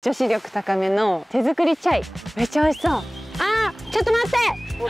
女子力高めの手作りチャイ。めっちゃ美味しそう。あーちょっと待って。ちょっ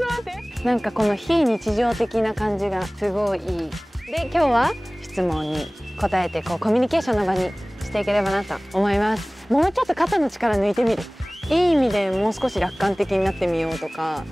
と待って。なんかこの非日常的な感じがすごいいい。で今日は質問に答えてこうコミュニケーションの場にしていければなと思います。もうちょっと肩の力抜いてみる。いい意味でもう少し楽観的になってみようとか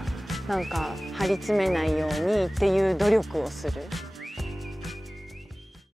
なんか張り詰めないようにっていう努力をする。